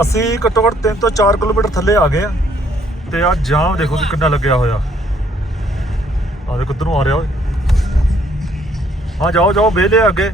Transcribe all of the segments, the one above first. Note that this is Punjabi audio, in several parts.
ਅਸੀਂ ਘੱਟੋ ਘੱਟ 3 ਤੋਂ 4 ਕਿਲੋਮੀਟਰ ਥੱਲੇ ਆ ਗਏ ਆ। ਤੇ ਆ ਜਾਮ ਦੇਖੋ ਕਿ ਕਿੰਨਾ ਲੱਗਿਆ ਹੋਇਆ। ਆ ਦੇ ਕਿੱਧਰੋਂ ਆ ਰਿਹਾ ਓਏ। ਹਾਂ ਜਾਓ ਜਾਓ ਵਿਹਲੇ ਅੱਗੇ।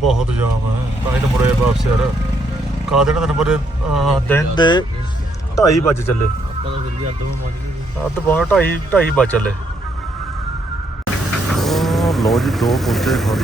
ਬਹੁਤ ਜਾਮ ਹੈ ਤਾਂ ਹੀ ਤਾਂ ਮੁੜੇ ਵਾਪਸ ਯਾਰ। ਕਾ ਦੇਣਾ ਤੈਨੂੰ ਮੁੜੇ ਦਿਨ ਦੇ 2:30 ਵਜੇ ਚੱਲੇ। ਆਪਾਂ ਤਾਂ ਜਲਦੀ ਅੱਧ ਪਹੁੰਚ ਗਏ ਅੱਧ ਪੌਣ 2:30 2:30 ਵਜੇ ਚੱਲੇ। ਉਹ ਲੋ ਜੀ ਦੋ ਕੁਲਚੇ ਖਾ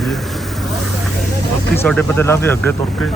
ਬਾਕੀ ਸਾਡੇ ਪਤੇ ਲੰਘੇ ਅੱਗੇ ਤੁਰ ਕੇ।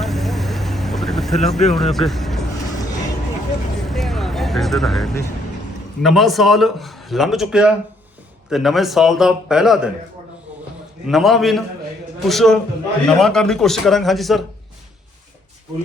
ਪਤਾ ਕਿੱਥੇ ਲੰਘੇ ਹੋਣੇ ਅੱਗੇ। ਦੇਖਦੇ ਤਾਂ ਹੈ ਨਹੀਂ। ਨਵਾਂ ਸਾਲ ਲੰਘ ਚੁੱਕਿਆ ਤੇ ਨਵੇਂ ਸਾਲ ਦਾ ਪਹਿਲਾ ਦਿਨ। ਨਵਾਂ ਦਿਨ ਕੁਛ ਨਵਾਂ ਕਰਨ ਦੀ ਕੋਸ਼ਿਸ਼ ਕਰਾਂਗੇ। ਹਾਂਜੀ ਸਰ।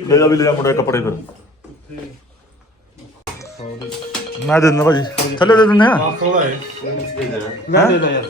ਲੈ ਜਾ ਵੀ ਲੈ ਜਾ ਮੁੰਡੇ ਕੱਪੜੇ ਫਿਰ। ਮੈਂ ਦੇ ਦਿੰਦਾ ਭਾਜੀ। ਥੱਲੇ ਦੇ ਦਿੰਦੇ ਆ? ਮੈਂ ਦੇ ਦਾਂ ਯਾਰ।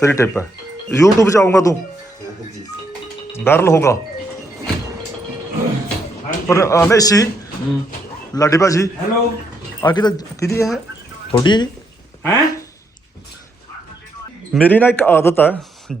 ਤੇਰੀ ਟਿਪ ਹੈ। YouTube 'ਚ ਆਉਂਗਾ ਤੂੰ। ਵਾਇਰਲ ਹੋਗਾ ਪਰ ਅਮੇਸ਼ੀ ਲਾਡੀ ਭਾਜੀ। ਹੈਲੋ। ਆ ਕਿਹਦਾ ਕਿਹਦੀ ਹੈ ਤੁਹਾਡੀ ਹੈ ਜੀ। ਹੈ? ਮੇਰੀ ਨਾ ਇੱਕ ਆਦਤ ਹੈ।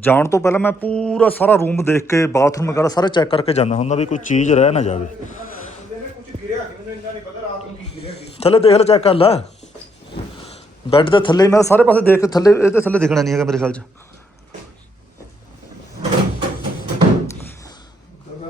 ਜਾਣ ਤੋਂ ਪਹਿਲਾਂ ਮੈਂ ਪੂਰਾ ਸਾਰਾ ਰੂਮ ਦੇਖ ਕੇ ਬਾਥਰੂਮ ਵਗੈਰਾ ਸਾਰੇ ਚੈੱਕ ਕਰਕੇ ਜਾਂਦਾ ਹੁੰਦਾ ਵੀ ਕੋਈ ਚੀਜ਼ ਰਹਿ ਨਾ ਜਾਵੇ। ਥੱਲੇ ਦੇਖ ਲੈ ਚੈੱਕ ਕਰ ਲੈ। ਬੈੱਡ ਦੇ ਥੱਲੇ ਹੀ ਮੈਂ ਸਾਰੇ ਪਾਸੇ ਦੇਖ ਥੱਲੇ ਇਹਦੇ ਥੱਲੇ ਦਿਖਣਾ ਨਹੀਂ ਹੈਗਾ ਮੇਰੇ ਖਿਆਲ 'ਚ।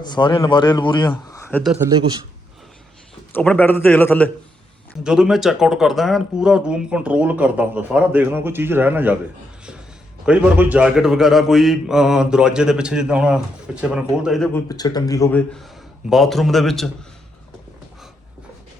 ਸਾਰੀਆਂ ਅਲਮਾਰੀਆਂ ਲਬੂਰੀਆਂ ਇੱਧਰ ਥੱਲੇ ਕੁਝ ਆਪਣੇ ਬੈੱਡ ਤੇ ਦੇਖ ਲੈ ਥੱਲੇ। ਜਦੋਂ ਮੈਂ ਚੈੱਕ ਆਊਟ ਕਰਦਾ ਹਾਂ, ਪੂਰਾ ਰੂਮ ਕੰਟਰੋਲ ਕਰਦਾ ਹੁੰਦਾ। ਸਾਰਾ ਦੇਖਦਾ ਕੋਈ ਚੀਜ਼ ਰਹਿ ਨਾ ਜਾਵੇ। ਕਈ ਵਾਰ ਕੋਈ ਜੈਕਟ ਵਗੈਰਾ, ਕੋਈ ਦਰਵਾਜ਼ੇ ਦੇ ਪਿੱਛੇ ਜਿੱਦਾਂ ਹੁਣ ਪਿੱਛੇ ਬਨ ਖੋਲਦਾ ਇਹਦੇ ਕੋਈ ਪਿੱਛੇ ਟੰਗੀ ਹੋਵੇ ਬਾਥਰੂਮ ਦੇ ਵਿੱਚ।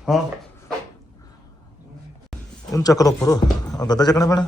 ਹਾਂ। ਇਹਨੂੰ ਚੱਕ ਲਓ ਉੱਪਰ। ਆ ਗੱਦਾ ਚੱਕਣਾ ਪੈਣਾ।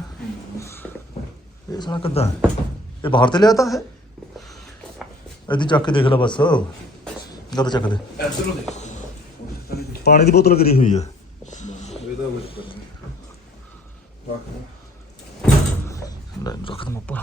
ਇਹ ਸਾਲਾ ਕਿੱਦਾਂ ਇਹ ਬਾਹਰ ਤੇ ਲਿਆਤਾ ਹੈ? ਇਹਦੀ ਚੱਕ ਕੇ ਦੇਖ ਲੈ ਬਸ। ਗੱਦਾ ਚੱਕ ਦੇ। ਪਾਣੀ ਦੀ ਬੋਤਲ ਕਰੀ ਹੋਈ ਕੁਝ ਲੈ ਰੱਖ ਦਮ ਉੱਪਰ।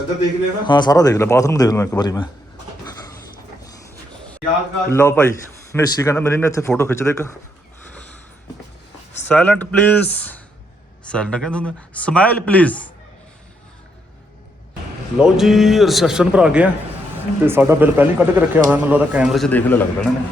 ਇੱਧਰ ਦੇਖ ਲਿਆ ਨਾ। ਹਾਂ ਸਾਰਾ ਦੇਖ ਲੈ ਬਾਥਰੂਮ ਦੇਖ ਲਵਾਂ ਇੱਕ ਵਾਰੀ ਮੈਂ। ਯਾਦਗਾਰ ਲਓ ਭਾਈ ਮੇਸ਼ੀ ਕਹਿੰਦਾ ਮੇਰੀ ਨੇ ਇੱਥੇ ਫੋਟੋ ਖਿੱਚ ਦੇ ਇੱਕ ਸਾਇਲੈਂਟ ਪਲੀਜ਼ ਸਾਇਲੈਂਟ ਕਹਿੰਦੇ ਹੁੰਦੇ। ਸਮਾਈਲ ਪਲੀਜ਼ ਲਓ ਜੀ ਰਿਸੈਪਸ਼ਨ ਪਰ ਆ ਗਏ ਆ। ਤੇ ਸਾਡਾ ਬਿੱਲ ਪਹਿਲਾਂ ਹੀ ਕੱਢ ਕੇ ਰੱਖਿਆ ਹੋਇਆ ਮੈਨੂੰ ਲੱਗਦਾ ਕੈਮਰੇ 'ਚ ਦੇਖ ਲੈ ਲੱਗਦਾ ਇਹਨਾਂ ਨੇ।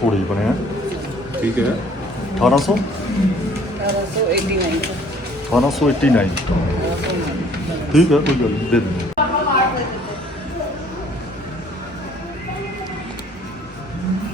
ਥੋੜੀ ਜਿਹੀ ਬਣਿਆ ਠੀਕ ਹੈ। 1800 1889 1889 ਠੀਕ ਹੈ ਕੋਈ ਗੱਲ ਨਹੀਂ ਦੇ ਦਿੰਦੇ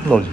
ਲਓ ਜੀ।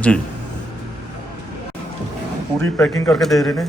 ਜੀ। ਪੂਰੀ ਪੈਕਿੰਗ ਕਰਕੇ ਦੇ ਰਹੇ ਨੇ।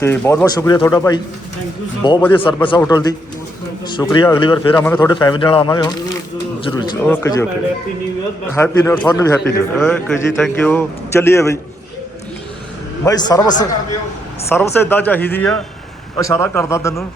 ਤੇ ਬਹੁਤ ਬਹੁਤ ਸ਼ੁਕਰੀਆ ਤੁਹਾਡਾ ਭਾਈ। ਬਹੁਤ ਵਧੀਆ ਸਰਵਿਸ ਆ ਹੋਟਲ ਦੀ। ਸ਼ੁਕਰੀਆ, ਅਗਲੀ ਵਾਰ ਫੇਰ ਆਵਾਂਗੇ, ਤੁਹਾਡੇ ਫੈਮਿਲੀ ਨਾਲ ਆਵਾਂਗੇ ਹੁਣ। ਜ਼ਰੂਰ ਜੀ ਓਕੇ ਜੀ, ਓਕੇ। ਹੈਪੀ ਨਿਊ ਤੁਹਾਨੂੰ ਵੀ ਹੈਪੀ ਨਿਊ ਓਕੇ ਜੀ ਥੈਂਕ ਯੂ ਚੱਲੀਏ ਬਈ। ਭਾਈ ਸਰਵਿਸ ਸਰਵਿਸ ਇਦਾਂ ਚਾਹੀਦੀ ਆ, ਇਸ਼ਾਰਾ ਕਰਦਾ ਤੈਨੂੰ।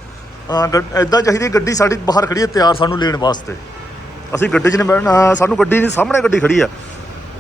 ਇਦਾਂ ਚਾਹੀਦੀ ਗੱਡੀ ਸਾਡੀ ਬਾਹਰ ਖੜੀ ਹੈ ਤਿਆਰ ਸਾਨੂੰ ਲੈਣ ਵਾਸਤੇ। ਅਸੀਂ ਗੱਡੀ 'ਚ ਨਹੀਂ ਬੈਠਣਾ ਸਾਨੂੰ ਗੱਡੀ ਨਹੀਂ, ਸਾਹਮਣੇ ਗੱਡੀ ਖੜੀ ਆ।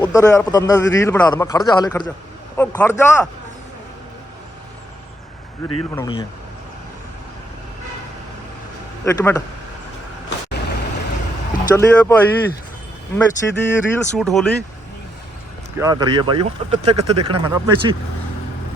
ਉਧਰ ਯਾਰ, ਪਤੰਦਰ ਦੀ ਰੀਲ ਬਣਾ ਦਵਾਂ ਖੜ ਜਾ, ਹਲੇ ਖੜ ਜਾ। ਉਹ ਖੜ ਜਾ। ਇਹ ਰੀਲ ਬਣਾਉਣੀ ਹੈ ਇੱਕ ਮਿੰਟ ਚੱਲੀਏ ਭਾਈ ਮੇਚੀ ਦੀ ਰੀਲ ਸ਼ੂਟ ਹੋ ਲਈ ਕੀ ਕਰੀਏ ਭਾਈ ਹੁਣ ਕਿੱਥੇ ਕਿੱਥੇ ਦੇਖਣਾ ਮੈਂ ਤਾਂ ਮੇਚੀ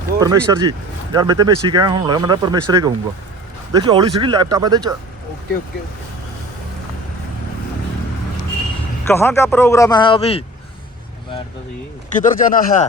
ਪਰਮੇਸ਼ਰ ਜੀ ਯਾਰ ਮੈਂ ਤੇ ਮੇਚੀ ਕਹਿਆ ਹੁਣ ਲੱਗਾ ਮੈਂ ਤਾਂ ਪਰਮੇਸ਼ਰ ਹੀ ਕਹੂੰਗਾ ਦੇਖੀ ਹੌਲੀ ਸਿੱਧੀ ਲੈਪਟਾਪ ਇਹਦੇ ਚ ਓਕੇ ਓਕੇ कहाँ का प्रोग्राम है अभी ਬੈਠ ਤਾਂ ਸੀ किधर जाना है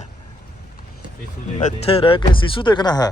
ਪੇਸੂ ਦੇ ਇੱਥੇ ਰਹਿ ਕੇ ਸਿਸੂ ਦੇਖਣਾ ਹੈ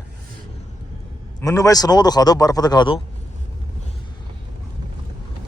ਮੈਨੂੰ भाई स्नो दिखा दो बर्फ दिखा दो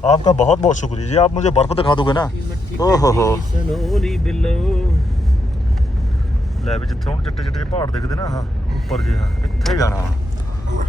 आपका बहुत बहुत शुक्रिया जी आप मुझे बर्फ दिखा दोगे ना ਓਹ ਹੋ ਹੋ। ਸਨੋਰੀ ਬਿੱਲੋ ਲੈ ਵੀ ਜਿੱਥੇ ਹੁਣ ਚਿੱਟੇ ਚਿੱਟੇ ਜਿਹੇ ਪਹਾੜ ਦਿਖਦੇ ਨਾ ਹਾਂ ਉੱਪਰ ਜੇ ਹਾਂ ਇੱਥੇ ਜਾਣਾ ਵਾ।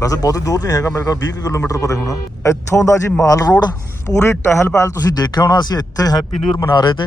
ਵੈਸੇ ਬਹੁਤ ਦੂਰ ਨਹੀਂ ਹੈਗਾ ਮੇਰੇ ਕੋਲ 20 ਕੁ ਕਿਲੋਮੀਟਰ ਪਰੇ ਹੋਣਾ ਇੱਥੋਂ ਦਾ ਜੀ ਮਾਲ ਰੋਡ ਪੂਰੀ ਟਹਿਲ ਪਹਿਲ ਤੁਸੀਂ ਦੇਖਿਆ ਹੋਣਾ ਅਸੀਂ ਇੱਥੇ ਹੈਪੀ ਨਿਊ ਇਅਰ ਮਨਾ ਰਹੇ ਤੇ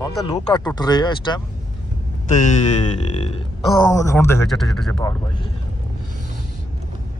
ਹਾਲ ਤਾਂ ਲੋਕ ਘੱਟ ਉੱਠ ਰਹੇ ਆ ਇਸ ਟਾਈਮ ਤੇ ਆਹ ਹੁਣ ਦੇਖੋ ਚਿੱਟੇ ਚਿੱਟੇ ਜਿਹੇ ਪਹਾੜ ਬਾਈ।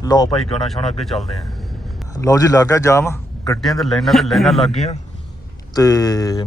ਲਓ ਭਾਈ ਗਾਣਾ ਛਾਣਾ ਅੱਗੇ ਚੱਲਦੇ ਆ। ਲਓ ਜੀ ਲੱਗ ਗਿਆ ਜਾਮ, ਗੱਡੀਆਂ ਦੇ ਲਾਈਨਾਂ ਤੇ ਲਾਈਨਾਂ ਲੱਗ ਗਈਆਂ। ਤੇ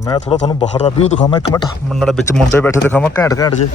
ਮੈਂ ਥੋੜਾ ਤੁਹਾਨੂੰ ਬਾਹਰ ਦਾ ਵਿਊ ਦਿਖਾਵਾਂ, ਇੱਕ ਮਿੰਟ। ਨਾਲੇ ਵਿੱਚ ਮੁੰਡੇ ਬੈਠੇ ਦਿਖਾਵਾਂ, ਘੈਂਟ ਘੈਂਟ ਜੇ।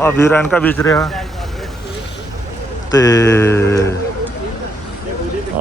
ਆ ਵੀਰ ਐਨਕਾ ਵੇਚ ਰਿਹਾ। ਤੇ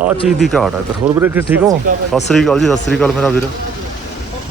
ਆ ਚੀਜ਼ ਦੀ ਘਾਟ ਹੈ ਤੇ ਹੋਰ ਵੀਰੇ ਕਿ ਠੀਕ ਹੋ? ਸਤਿ ਸ੍ਰੀ ਅਕਾਲ ਜੀ ਸਤਿ ਸ੍ਰੀ ਅਕਾਲ ਮੇਰਾ ਵੀਰ।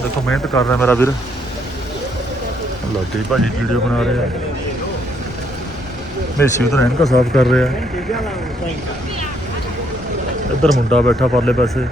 ਦੇਖੋ ਮਿਹਨਤ ਕਰ ਰਿਹਾ ਮੇਰਾ ਵੀਰ। ਲਾਡੀ ਭਾਜੀ ਵੀਡੀਓ ਬਣਾ ਰਿਹਾ ਮੇਸੀ ਉਧਰ ਐਨਕਾ ਸਾਫ਼ ਕਰ ਰਿਹਾ। ਇੱਧਰ ਮੁੰਡਾ ਬੈਠਾ ਪਰਲੇ ਪਾਸੇ।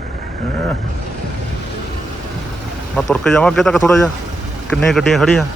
ਮੈਂ ਤੁਰ ਕੇ ਜਾਵਾਂ ਅੱਗੇ ਤੱਕ ਥੋੜਾ ਜਿਹਾ। ਕਿੰਨੇ ਗੱਡੀਆਂ ਖੜੀਆਂ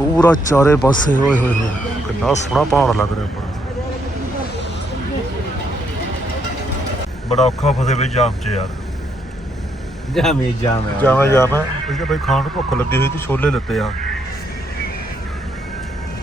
ਪੂਰਾ ਚਾਰੇ ਪਾਸੇ ਹੋਏ ਹੋਏ ਹੋਏ। ਕਿੰਨਾ ਸੋਹਣਾ ਪਹਾੜ ਲੱਗ ਰਿਹਾ ਉੱਪਰ। ਬੜਾ ਔਖਾ ਫਸੇ ਵੀ ਜਾਮ 'ਚ ਯਾਰ। ਜਾਮੇ ਜਾਮ ਹੈ ਜਾਵਾਂ ਜਾਵਾਂ ਇਹਦਾ ਬਈ ਖਾਣ ਨੂੰ ਭੁੱਖ ਲੱਗੀ ਹੋਈ ਤੇ ਛੋਲੇ ਲੱਤੇ ਆ।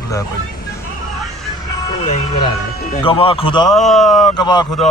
ਲੈ ਬਈ। ਹੀ ਗਵਾ ਖੁਦਾ ਗਵਾ ਖੁਦਾ।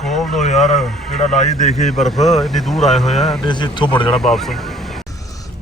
ਖੋਲ ਦੋ ਯਾਰ ਜਿਹੜਾ ਲਾਈ ਦੇਖੇ ਬਰਫ਼ ਇੰਨੀ ਦੂਰ ਆਏ ਹੋਏ ਆ ਤੇ ਅਸੀਂ ਇੱਥੋਂ ਮੁੜ ਜਾਣਾ ਵਾਪਸ।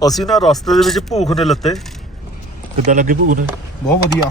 ਅਸੀਂ ਨਾ ਰਸਤੇ ਦੇ ਵਿੱਚ ਭੂਖ ਨੇ ਲੱਤੇ। ਕਿੱਦਾਂ ਲੱਗੇ ਭੂਖ ਨੇ? ਬਹੁਤ ਵਧੀਆ।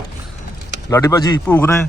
ਲਾਡੀ ਭਾਜੀ ਭੂਖ ਨੇ?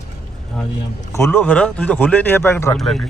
ਹਾਂ ਜੀ ਹਾਂ। ਖੋਲੋ ਫਿਰ ਤੁਸੀਂ ਤਾਂ ਖੋਲੇ ਨਹੀਂ ਹੈ ਪੈਕਟ ਰੱਖ ਲੈ ਕੇ।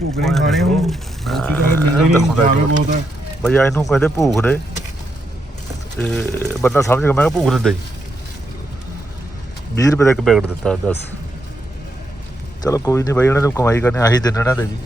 ਭੂਖ ਖਾਣੇ ਹੀ ਬਹੁਤ। ਆ ਬਈ ਇਹਨੂੰ ਕਹਿੰਦੇ ਭੂਖ ਨੇ। ਤੇ ਬੰਦਾ ਸਮਝ ਗਿਆ ਮੈਂ ਭੂਖ ਨੇ ਦੇਈ 20 ਰੁਪਏ ਦਾ ਇੱਕ ਪੈਕਟ ਦਿੱਤਾ ਦੱਸ। ਚਲੋ ਕੋਈ ਨਹੀਂ ਬਾਈ ਉਹਨਾਂ ਨੇ ਕਮਾਈ ਕਰਨੀ ਆਹੀ ਦਿਨ ਇਹਨਾਂ ਦੇ ਵੀ।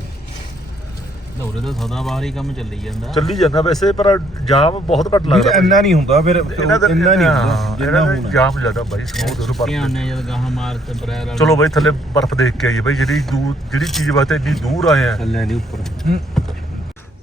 ਦੌਰੇ ਤਾਂ ਸਦਾ ਬਾਹਰ ਹੀ ਕੰਮ ਚੱਲੀ ਜਾਂਦਾ। ਚੱਲੀ ਜਾਂਦਾ ਵੈਸੇ ਪਰ ਜਾਮ ਬਹੁਤ ਘੱਟ ਲੱਗਦਾ ਇੰਨਾ ਨਹੀਂ ਹੁੰਦਾ ਫਿਰ ਇਹਨਾਂ ਦਾ ਇੰਨਾ ਨਹੀਂ ਹਾਂ, ਹੁੰਦਾ ਇਹਨਾਂ ਜਿੰਨਾ ਦਾ ਹੋਣਾ। ਜਾਮ ਜ਼ਿਆਦਾ ਬਾਈ ਸਮੂਥ ਉਹਨੂੰ ਧਿਆਨ ਪਰ ਨੇ ਜਦ ਗਾਹਾਂ ਮਾਰ ਤੇ ਬਰੈਰ ਵਾਲਾ ਚਲੋ ਬਾਈ ਥੱਲੇ ਬਰਫ਼ ਦੇਖ ਕੇ ਆਈਏ ਬਾਈ ਜਿਹੜੀ ਦੂਰ ਜਿਹੜੀ ਚੀਜ਼ ਵਾਸਤੇ ਇੰਨੀ ਦੂਰ ਆਏ ਆ। ਥੱਲੇ ਨਹੀਂ ਉੱਪਰ।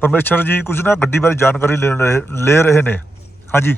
ਪਰਮੇਸ਼ਰ ਜੀ ਕੁਝ ਨਾ ਗੱਡੀ ਬਾਰੇ ਜਾਣਕਾਰੀ ਲੈ ਰਹੇ ਲੈ ਰਹੇ ਨੇ। ਹਾਂਜੀ।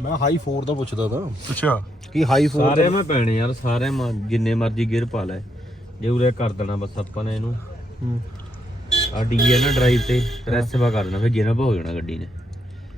ਮੈਂ ਹਾਈ 4 ਦਾ ਪੁੱਛਦਾ ਤਾਂ। ਅੱਛਾ। ਕਿ ਹਾਈ 4 ਸਾਰੇ ਮੈਂ ਪੈਣੇ ਯਾਰ ਸਾਰੇ ਮੈਂ ਜਿੰਨੇ ਮਰਜ਼ੀ ਗੇਅਰ ਪਾ ਲੈ। ਜੇ ਉਰੇ ਕਰ ਦੇਣਾ ਬਸ ਆਪਾਂ ਨੇ ਇਹਨੂੰ। ਆ ਡੀ ਹੈ ਨਾ ਡਰਾਈਵ ਤੇ ਪ੍ਰੈਸ ਵਾ ਕਰ ਦੇਣਾ ਫਿਰ ਗੇਅਰ ਹੋ ਜਾਣਾ ਗੱਡੀ ਨੇ।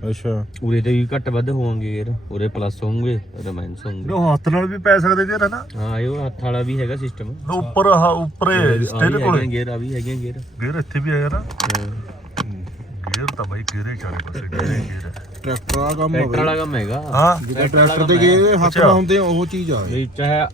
ਅੱਛਾ। ਉਰੇ ਤੇ ਵੀ ਘੱਟ ਵੱਧ ਹੋਣਗੇ ਗੇਅਰ ਉਰੇ ਪਲੱਸ ਹੋਣਗੇ ਰੋਮਾਂਸ ਹੋਣਗੇ ਉਹ ਹੱਥ ਨਾਲ ਵੀ ਪੈ ਸਕਦੇ ਜੇ ਨਾ। ਹਾਂ ਇਹ ਉਹ ਹੱਥ ਵਾਲਾ ਵੀ ਹੈਗਾ ਸਿਸਟਮ ਉੱਪਰ ਆਹ ਉੱਪਰੇ ਸਟੇਲ ਕੋਲੇ। ਗੇਅਰ ਆ ਵੀ ਹੈਗੇ ਗੇਅਰ ਗੇਅਰ ਇੱਥੇ ਵੀ ਆਇਆ ਨਾ। ਗੇਅਰ ਤਾਂ ਬਾਈ ਗੇਅਰੇ ਚਾਰੇ ਪਾਸੇ ਗੇਅਰੇ ਗੇਅਰ ਹੈ ਟਰੈਕਟਰ ਦਾ ਕੰਮ ਟਰੈਕਟਰ ਹੋਵੇ। ਵਾਲਾ ਕੰਮ ਹੈਗਾ। ਹਾਂ। ਜਿਹੜਾ ਟਰੈਕਟਰ ਦੇ ਗਏ ਹੱਥ। ਨਾਲ ਹੁੰਦੇ ਆ, ਉਹ ਚੀਜ਼ ਆ। ਵੀ ਚਾਹੇ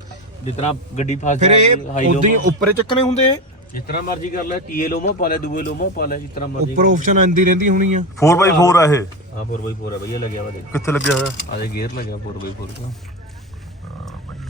ਜਿਸ ਤਰ੍ਹਾਂ ਗੱਡੀ ਫਸ ਫਿਰ ਇਹ ਉਦੋਂ ਹੀ ਉੱਪਰੇ ਚੱਕਣੇ ਹੁੰਦੇ ਆ? ਜਿਸ ਤਰ੍ਹਾਂ ਮਰਜ਼ੀ ਕਰ ਲੈ ਟੀਏ ਲੋਮੋ ਪਾ ਲੈ ਦੂਏ ਲੋਮੋ ਪਾ ਲੈ ਜਿਸ ਤਰ੍ਹਾਂ ਮਰਜ਼ੀ ਉੱਪਰ ਆਪਸ਼ਨ ਆਂਦੀ ਰਹਿੰਦੀ ਹੋਣੀ ਆ। 4x4 ਆ ਇਹ। ਹਾਂ 4x4 ਹੈ ਭਈਆ ਲੱਗਿਆ ਵਾ ਦੇਖ। ਕਿੱਥੇ ਲੱਗਿਆ ਹੋਇਆ? ਆਦੇ ਗੇਅਰ ਲੱਗਿਆ 4x4 ਦਾ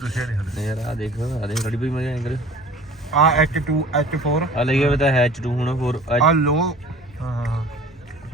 ਦਿਖਿਆ ਨਹੀਂ ਹਲੇ। ਨਹੀਂ ਯਾਰ ਆ ਦੇਖ ਆ ਦੇਖ ਰੜੀ ਭਈ ਮੈਂ ਐਂਗਲ ਆ H2 H4 ਆ ਲੱਗਿਆ ਵਾ ਤਾਂ ਹੈਚ 2 ਹੁਣ 4 ਆ ਲੋ ਹਾਂ। ਹਾਂ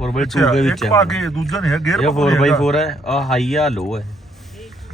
4x2 ਅੱਛਾ ਦੇ ਇੱਕ ਵਿੱਚ ਪਾ ਹੈ ਕੇ ਦੂਜਾ ਨਹੀਂ ਹੈ ਗੇਅਰ ਇਹ 4x4 ਹੈ ਆ ਹਾਈ ਆ ਲੋ ਹੈ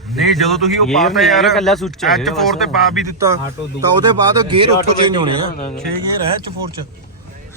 ਨਹੀਂ ਜਦੋਂ ਤੁਸੀਂ ਉਹ ਪਾਤਾ ਯਾਰ ਕੱਲਾ ਸੁੱਚ ਹੈ ਤੇ ਪਾ ਵੀ ਦਿੱਤਾ। ਤਾਂ ਉਹਦੇ ਬਾਅਦ ਗੇਅਰ ਉੱਥੋਂ ਚੇਂਜ ਹੋਣੇ ਆ। 6 ਗੇਅਰ ਹੈ H4 ਚ।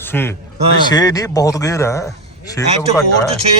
6 ਨਹੀਂ 6 ਨਹੀਂ ਬਹੁਤ ਗੇਅਰ ਹੈ 6 ਤੋਂ ਘੱਟ H4 ਚ 6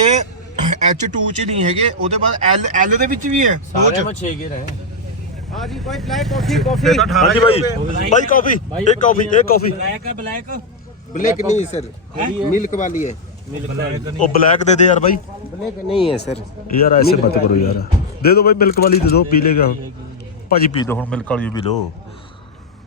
H2 ਚ ਨਹੀਂ ਹੈਗੇ ਉਹਦੇ ਬਾਅਦ L L ਦੇ ਵਿੱਚ ਵੀ ਹੈ। ਸਾਰੇ ਵਿੱਚ 6 ਗੇਅਰ ਹੈ ਹਾਂ ਜੀ ਭਾਈ ਬਲੈਕ ਕਾਫੀ ਕਾਫੀ ਹਾਂਜੀ ਭਾਈ। ਭਾਈ ਕਾਫੀ ਇੱਕ ਕਾਫੀ ਇੱਕ ਕਾਫੀ ਬਲੈਕ ਹੈ ਬਲੈਕ ਬਲੈਕ ਨਹੀਂ ਸਰ ਮਿਲਕ ਵਾਲੀ ਹੈ। ਉਹ ਬਲੈਕ ਦੇ ਦੇ ਯਾਰ ਬਾਈ ब्लैक नहीं है सर ਯਾਰ ਐਸੇ ਮਤ ਕਰੋ ਯਾਰ ਦੇ ਦੋ ਬਾਈ ਮਿਲਕ ਵਾਲੀ ਦੇ ਦੋ ਪੀ ਲੇਗਾ ਭਾਜੀ ਪੀ ਲਓ ਹੁਣ ਮਿਲਕ ਵਾਲੀ ਪੀ ਲਓ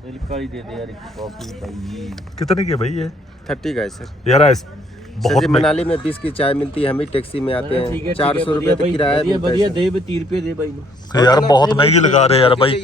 ਮਿਲਕ ਵਾਲੀ ਦੇ ਦੇ ਯਾਰ ਇੱਕ ਕਾਫੀ ਭਾਈ ਕਿਤਨੇ ਕੀ ਬਾਈ ਇਹ थर्टी का है सर ਯਾਰ ਐਸ सर ਬਹੁਤ ਜੀ ਮਹਿੰਗਾ मनाली में बीस की चाय मिलती है हम भी टैक्सी में आते हैं चार सौ रुपये तक किराया ਵਧੀਆ मिलता है ਵਧੀਆ सर। ਦੇ 30 ਰੁਪਏ ਦੇ ਬਾਈ ਨੂੰ ਯਾਰ ਬਹੁਤ ਮਹਿੰਗੀ ਲਗਾ ਰਹੇ ਯਾਰ ਬਾਈ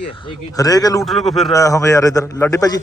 ਹਰੇਕ ਲੂਟਣ ਕੋ ਫਿਰ ਰਹਾ ਹਮੇ ਯਾਰ ਇਧਰ ਲਾਡੀ ਭਾਜੀ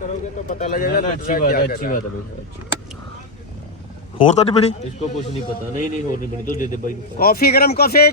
करोगे तो पता लगेगा दूसरा क्या कर रहा है। ਬਾਤ ਹੈ ਬਾਈ ਅੱਛੀ ਹੋਰ ਤਾਂ ਨਹੀਂ ਪੀਣੀ इसको कुछ नहीं पता नहीं नहीं और नहीं बनी तो दे दे भाई कॉफी गरम कॉफी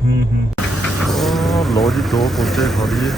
ਹੂੰ ਹੂੰ ਲੋ ਜੀ ਦੋ ਕੁਲਚੇ ਖਾ ਲਈਏ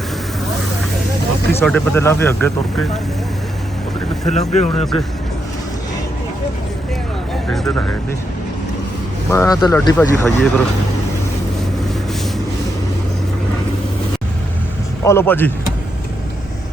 ਬਾਕੀ ਸਾਡੇ ਪਤੇ ਲੰਘੇ ਅੱਗੇ ਤੁਰ ਕੇ ਪਤਾ ਨਹੀਂ ਕਿੱਥੇ ਲੰਘੇ ਹੋਣੇ ਅੱਗੇ ਦੇਖਦੇ ਤਾਂ ਹੈ ਨਹੀਂ ਮੈਂ ਤਾਂ ਲੱਡੀ ਭਾਜੀ ਖਾਈਏ ਫਿਰ ਆ ਲਓ ਭਾਜੀ।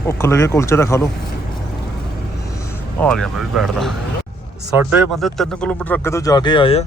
ਭੁੱਖ ਲੱਗੇ ਕੁਲਚੇ ਦਾ ਖਾ ਲਓ। ਆ ਗਿਆ ਮੈਂ ਵੀ ਬੈਠਦਾ। ਸਾਡੇ ਬੰਦੇ 3 ਕਿਲੋਮੀਟਰ ਅੱਗੇ ਤੋਂ ਜਾ ਕੇ ਆਏ ਆ।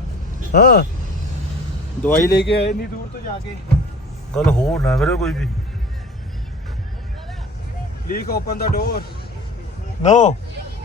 ਹਾਂ। ਦਵਾਈ ਲੈ ਕੇ ਆਏ ਨਹੀਂ ਦੂਰ ਤੋਂ ਜਾ ਕੇ। ਗੱਲ ਹੋ ਨਾ ਕਰਿਓ ਕੋਈ ਵੀ। ਲੀਕ ਓਪਨ ਦਾ ਡੋਰ ਨੋ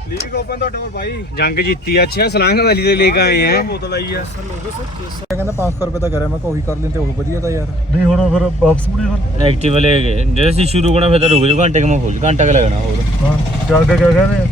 ਲੀਗ ਓਪਨ ਦਾ ਟੂਰ ਭਾਈ ਜੰਗ ਜਿੱਤੀ ਅੱਛਾ ਸਲਾਂਗ ਵਾਲੀ ਦੇ ਲੈ ਆਏ ਆ। ਬੋਤਲ ਆਈ ਆ। ਸਰ ਲੋਗੋ ਸਰ ਮੈਂ ਕਹਿੰਦਾ 500 ਰੁਪਏ ਦਾ ਕਰਿਆ ਮੈਂ ਕੋਈ ਕਰ ਲੈਂਦੇ ਹੋਰ ਵਧੀਆ ਤਾਂ ਯਾਰ। ਨਹੀਂ ਹੁਣ ਫਿਰ ਵਾਪਸ ਮੁੜੇ ਫਿਰ। ਐਕਟਿਵ ਲੈ ਗਏ ਜੇ ਅਸੀਂ ਸ਼ੁਰੂ ਕਰਨਾ ਫਿਰ ਤਾਂ ਰੁਕ ਜਾ ਘੰਟੇ ਕਮਾ ਹੋ ਜਾ ਘੰਟਾ ਕ ਲੱਗਣਾ ਹੋਰ। ਹਾਂ ਚੱਲ ਕੇ ਕਿਆ ਕਹਿੰਦੇ ਆ?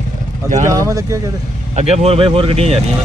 ਅੱਗੇ ਜਾਮ ਲੱਗਿਆ ਕਿਤੇ ਅੱਗੇ 4x4 ਗੱਡੀਆਂ ਜਾ ਰਹੀਆਂ ਨੇ।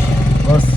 ਬਸ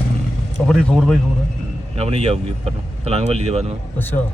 ਆਪਣੀ 4x4 ਹੈ। ਆਪਣੀ ਜਾਊਗੀ ਉੱਪਰ ਨੂੰ ਸਲਾਂਗ ਵਾਲੀ ਦੇ ਬਾਅਦ ਨੂੰ। ਅੱਛਾ।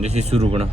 ਜੇ ਅਸੀਂ ਸ਼ੁਰੂ ਕਰਨਾ।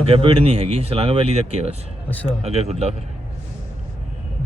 ਅੱਗੇ ਭੀੜ ਨਹੀਂ ਹੈਗੀ ਸਲਾਂਗ ਵੈਲੀ ਤੱਕ ਹੀ ਬਸ। ਅੱਛਾ। ਅੱਗੇ ਖੁੱਲਾ ਫਿਰ।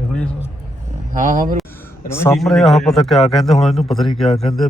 ਨਿਕਲੀ ਸਾਹਮਣੇ ਆਹ ਪਤਾ ਕਿਆ ਕਹਿੰਦੇ ਹੁਣ ਇਹਨੂੰ ਪਤਾ ਨਹੀਂ ਕਿਆ ਕਹਿੰਦੇ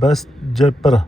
ਬੈਸਟ ਜੈਪਰ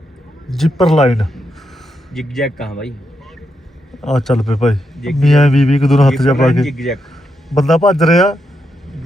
ਜਿਪਰ ਲਾਈਨ ਜਿਗ ਆ ਹੱਥ ਜਾ ਪਾ ਕੇ। ਬੰਦਾ ਭੱਜ ਰਿਹਾ।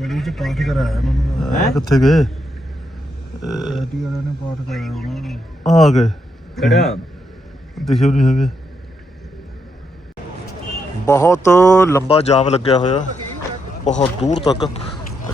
ਗਲੀ ਚ ਪਾਠ ਕਰਾਇਆ ਮੈਨੂੰ ਕਿੱਥੇ ਗਏ? ਆ ਗਏ। ਕਿਹੜਾ? ਬਹੁਤ ਲੰਬਾ ਜਾਮ ਲੱਗਿਆ ਹੋਇਆ। ਬਹੁਤ ਦੂਰ ਤੱਕ।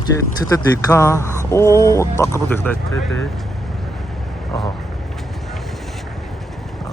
ਜੇ ਇੱਥੇ ਤੇ ਦੇਖਾਂ ਉਹ ਤੱਕ ਨੂੰ ਦਿਖਦਾ ਇੱਥੇ ਤੇ। ਆਹ।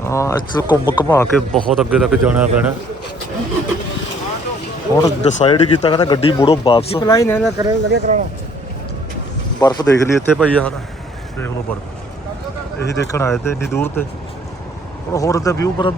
ਆ ਇੱਥੇ ਘੁੰਮ ਘੁਮਾ ਕੇ ਬਹੁਤ ਅੱਗੇ ਤੱਕ ਜਾਣਾ ਪੈਣਾ। ਹੁਣ ਡਿਸਾਈਡ ਕੀਤਾ ਕਹਿੰਦਾ ਗੱਡੀ ਮੋੜੋ ਵਾਪਸ। ਲਾਈਨ ਹੈ ਨਾ ਕਰਨ ਲੱਗਿਆ ਕਰਾਣਾ ਬਰਫ਼ ਦੇਖ ਲਈ ਇੱਥੇ ਭਾਈ ਆਹ ਨਾ ਦੇਖ ਲਓ ਬਰਫ਼। ਇਹੀ ਦੇਖਣ ਆਏ ਤੇ ਇੰਨੀ ਦੂਰ ਤੇ। ਹੁਣ ਹੋਰ ਤੇ ਵਿਊ ਪਰ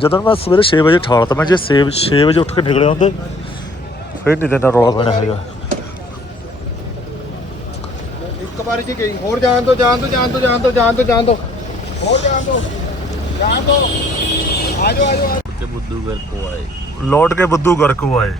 ਜਦੋਂ ਮੈਂ ਸਵੇਰੇ 6 ਵਜੇ ਠਾਲਤਾ ਮੈਂ ਜੇ 6 6 ਵਜੇ ਉੱਠ ਕੇ ਨਿਕਲਿਆ ਹੁੰਦੇ ਫਿਰ ਨਹੀਂ ਦੇਣਾ ਰੌਲਾ ਪੈਣਾ ਹੈਗਾ। ਇੱਕ ਵਾਰੀ ਚ ਗਈ ਹੋਰ ਜਾਣ ਦੋ ਜਾਣ ਦੋ ਜਾਣ ਦੋ ਜਾਣ ਦੋ ਜਾਣ ਦੋ ਜਾਣ ਦੋ। ਹੋਰ ਜਾਣ ਦੋ ਜਾਣ ਦੋ। ਆਜੋ ਆਜੋ ਤੇ ਬੁੱਧੂ ਘਰ ਕੋ ਆਏ। ਲੌਟ ਕੇ ਬੁੱਧੂ ਗਰਕੂ ਆਏ।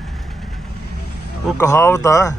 ਉਹ ਕਹਾਵਤ ਆ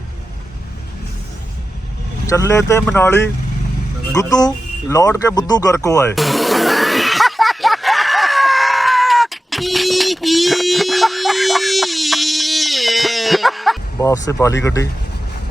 ਚੱਲੇ ਤੇ ਮਨਾਲੀ ਗੁੱਦੂ ਲੌਟ ਕੇ ਬੁੱਧੂ ਗਰਕੂ ਆਏ। ਵਾਪਸੇ ਪਾਲੀ ਗੱਡੀ।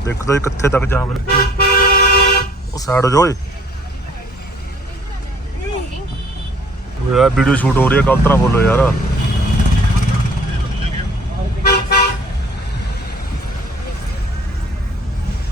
ਦੇਖੋ ਜੀ ਕਿੱਥੇ ਤੱਕ ਜਾਮ ਲੱਗੀ। ਉਹ ਸਾਈਡ ਹੋ ਜਾਓ ਓਏ। ਯਾਰ ਵੀਡੀਓ ਸ਼ੂਟ ਹੋ ਰਹੀ ਹੈ, ਗਲਤ ਨਾ ਬੋਲੋ ਯਾਰ।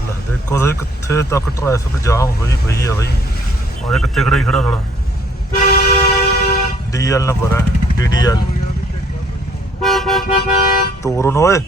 ਲੈ ਦੇਖੋ ਤੁਸੀਂ ਕਿੱਥੇ ਤੱਕ ਟ੍ਰੈਫਿਕ ਜਾਮ ਹੋਈ ਪਈ ਆ ਬਈ। ਉਹਦੇ ਕਿੱਥੇ ਖੜਾ ਹੀ ਖੜਾ ਖੜਾ ਡੀਐਲ ਨੰਬਰ ਹੈ ਡੀਡੀਐਲ ਤੋਰ ਨੂੰ ਓਏ।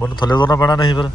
ਮੈਨੂੰ ਥੱਲੇ ਤੋਂ ਨਾ ਪੈਣਾ ਨਹੀਂ ਫਿਰ।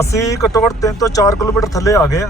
ਅਸੀਂ ਘੱਟੋ ਘੱਟ 3 ਤੋਂ 4 ਕਿਲੋਮੀਟਰ ਥੱਲੇ ਆ ਗਏ ਆ।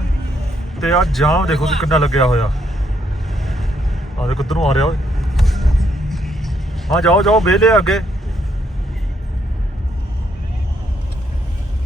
ਤੇ ਆ ਜਾਮ ਦੇਖੋ ਕਿ ਕਿੰਨਾ ਲੱਗਿਆ ਹੋਇਆ। ਆ ਦੇ ਕਿੱਧਰੋਂ ਆ ਰਿਹਾ ਓਏ। ਹਾਂ ਜਾਓ ਜਾਓ ਵਿਹਲੇ ਆ ਅੱਗੇ।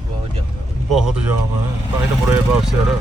ਬਹੁਤ ਜ਼ਿਆਦਾ ਬਹੁਤ ਜਾਮ ਹੈ ਤਾਂ ਹੀ ਤਾਂ ਮੁੜੇ ਵਾਪਸ ਯਾਰ।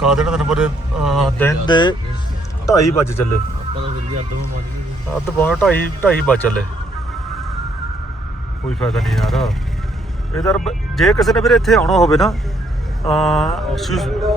ਕਾ ਦੇਣਾ ਤੈਨੂੰ ਪਰੇ ਦਿਨ ਦੇ 2:30 ਵਜੇ ਚੱਲੇ। ਆਪਾਂ ਤਾਂ ਫਿਰ ਅੱਧ ਪਹੁੰਚ ਗਏ। ਅੱਧ ਪੌਣ 2:30 2:30 ਵਜੇ ਚੱਲੇ। ਕੋਈ ਫਾਇਦਾ ਨਹੀਂ ਯਾਰ। ਇਧਰ ਜੇ ਕਿਸੇ ਨੇ ਵੀਰੇ ਇੱਥੇ ਆਉਣਾ ਹੋਵੇ ਨਾ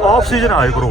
ਆਫ ਸੀਜ਼ਨ ਆਏ ਕਰੋ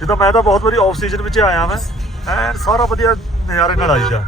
ਜਿੱਦਾਂ ਮੈਂ ਤਾਂ ਬਹੁਤ ਵਾਰੀ ਆਫ ਸੀਜ਼ਨ ਵਿੱਚ ਆਇਆ ਮੈਂ ਐਨ ਸਾਰਾ ਵਧੀਆ ਨਜ਼ਾਰੇ ਨਾਲ ਆਈਦਾ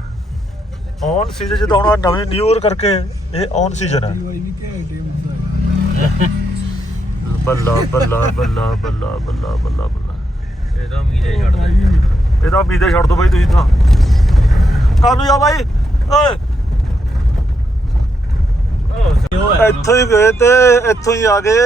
ਔਨ ਸੀਜ਼ਨ ਜਦੋਂ ਆਉਣਾ ਨਵੇਂ ਨਿਊ ਕਰਕੇ ਇਹ ਔਨ ਸੀਜ਼ਨ ਹੈ ਬੱਲਾ ਬੱਲਾ ਬੱਲਾ ਬੱਲਾ ਬੱਲਾ ਬੱਲਾ ਬੱਲਾ। ਇਹਦਾ ਮੀਰੇ ਛੱਡ ਦੇ। ਇਹਦਾ ਉਮੀਦੇ ਛੱਡ ਦੋ ਬਾਈ ਤੁਸੀਂ ਤਾਂ। ਕਾਨੂੰ ਜਾ ਬਾਈ? ਓਏ! ਇੱਥੋਂ ਹੀ ਗਏ ਤੇ ਇੱਥੋਂ ਹੀ ਆ ਗਏ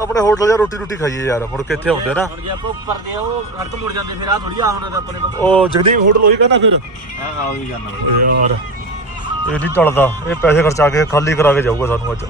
ਆਪਣੇ ਹੋਟਲ 'ਚ ਰੋਟੀ ਰੋਟੀ ਖਾਈਏ ਯਾਰ ਮੁੜ ਕੇ ਇੱਥੇ ਆਉਂਦੇ ਨਾ। ਹੁਣ ਜੇ ਆਪਾਂ ਉੱਪਰ ਦੇ ਉਹ ਸੜਕ ਮੁੜ ਜਾਂਦੇ ਫਿਰ ਆ ਥੋੜੀ ਆ ਹੁਣ ਆਪਣੇ ਕੋਲ। ਉਹ ਜਗਦੀਪ ਹੋਟਲ ਉਹੀ ਕਹਿੰਦਾ ਫਿਰ। ਆ ਆਉ ਹੀ ਜਾਣਾ ਯਾਰ ਇਹ ਨਹੀਂ ਟਲਦਾ ਇਹ ਪੈਸੇ ਖਰਚਾ ਕੇ ਖਾਲੀ ਕਰਾ ਕੇ ਜਾਊਗਾ ਸਾਨੂੰ ਅੱਜ।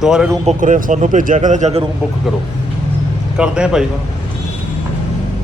ਦੁਆਰੇ ਰੂਮ ਬੁੱਕ ਕਰੇ ਸਾਨੂੰ ਭੇਜਿਆ ਕਹਿੰਦਾ ਜਾ ਕੇ ਰੂਮ ਬੁੱਕ ਕਰੋ। ਕਰਦੇ ਆ ਭਾਈ ਹੁਣ।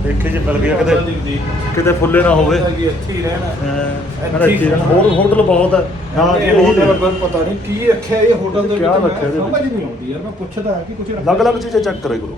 ਦੇਖੀ ਜੇ ਮਿਲ ਗਿਆ ਕਿਤੇ ਕਿਤੇ ਫੁੱਲੇ ਨਾ ਹੋਵੇ ਇੱਥੇ ਹੀ ਰਹਿਣਾ ਅਹ ਕਹਿੰਦਾ ਇੱਥੇ ਰਹਿਣਾ। ਹੋਰ ਹੋਟਲ ਬਹੁਤ ਹੈ ਹਾਂ ਇਹ ਇਹੀ ਹੋਟਲ ਲੈ। ਮੈਨੂੰ ਪਤਾ ਨਹੀਂ ਕੀ ਰੱਖਿਆ ਇਹ ਹੋਟਲ ਦੇ ਕਿਆ ਵਿੱਚ ਰੱਖਿਆ ਇਹਦੇ ਸਮਝ ਨਹੀਂ ਆਉਂਦੀ ਯਾਰ ਮੈਂ ਪੁੱਛਦਾ ਹਾਂ ਕਿ ਕੁਝ अलग अलग चीजें चेक करे करो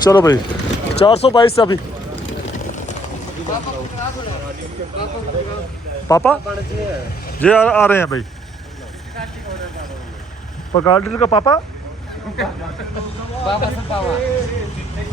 चलो भाई चार सौ बाईस से अभी पापा ये आ, आ रहे हैं भाई पगार का पापा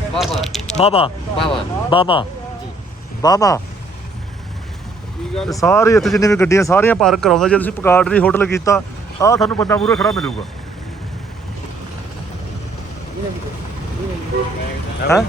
ਬਾਬਾ ਬਾਬਾ ਬਾਬਾ बाबा ਬਾਬਾ ਬਾਮਾ ਬਾਮਾ ਤੇ ਸਾਰੇ ਇੱਥੇ ਜਿੰਨੇ ਵੀ ਗੱਡੀਆਂ ਸਾਰੀਆਂ ਪਾਰਕ ਕਰਾਉਂਦਾ ਜੇ ਤੁਸੀਂ ਪਕਾਰਡਰੀ ਹੋਟਲ ਕੀਤਾ ਆਹ ਤੁਹਾਨੂੰ ਬੰਦਾ ਮੂਰੇ ਖੜਾ ਮਿਲੂਗਾ। ਹੈ?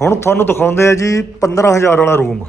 ਹੁਣ ਤੁਹਾਨੂੰ ਦਿਖਾਉਂਦੇ ਆ ਜੀ 15000 ਵਾਲਾ ਰੂਮ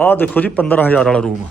ਆਹ ਦੇਖੋ ਜੀ 15000 ਵਾਲਾ ਰੂਮ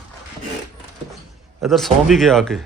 ਇਧਰ ਸੌਂ ਵੀ ਗਿਆ ਆ ਕੇ।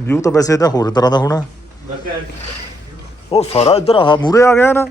ਵਿਊ ਤਾਂ ਵੈਸੇ ਇਹਦਾ ਹੋਰ ਤਰ੍ਹਾਂ ਦਾ ਹੋਣਾ। ਉਹ ਸਾਰਾ ਇੱਧਰ ਆਹ ਮੂਰੇ ਆ ਗਿਆ ਨਾ।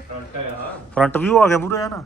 ਫਰੰਟ ਵਿਊ ਆ ਗਿਆ ਮੂਰੇ ਆ ਨਾ।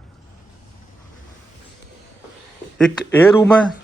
ਇੱਕ ਇਹ ਰੂਮ ਹੈ।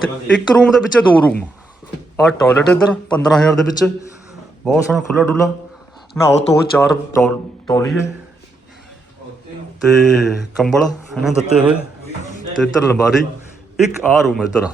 ਤੇ ਇੱਕ ਰੂਮ ਦੇ ਵਿੱਚ ਦੋ ਰੂਮ ਆਹ ਟਾਇਲਟ ਇੱਧਰ 15000 ਦੇ ਵਿੱਚ। ਬਹੁਤ ਸੋਹਣਾ ਖੁੱਲਾ ਡੁੱਲਾ ਨਹਾਓ ਤੋਂ ਚਾਰ ਤੌ- ਤੌਲੀਏ ਤੇ ਕੰਬਲ ਇਹਨਾਂ ਦਿੱਤੇ ਹੋਏ। ਤੇ ਇੱਧਰ ਲੰਬਾਰੀ ਇੱਕ ਆ ਰੂਮ ਇੱਧਰ। ਆ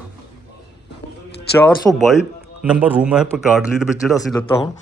422 ਨੰਬਰ ਰੂਮ ਹੈ ਪਕਾਡਲੀ ਦੇ ਵਿੱਚ ਜਿਹੜਾ ਅਸੀਂ ਲੱਤਾ ਹੁਣ।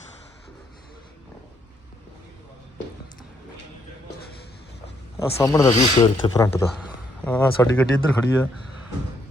ਆ ਸਾਹਮਣੇ ਦਾ ਵੀ ਫੇਰ ਇੱਥੇ ਫਰੰਟ ਦਾ। ਆ ਸਾਡੀ ਗੱਡੀ ਇੱਧਰ ਖੜੀ ਆ।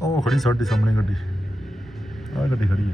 ਉਹ ਖੜੀ ਸਾਡੀ ਸਾਹਮਣੇ ਗੱਡੀ। ਆ ਗੱਡੀ ਖੜੀ ਆ।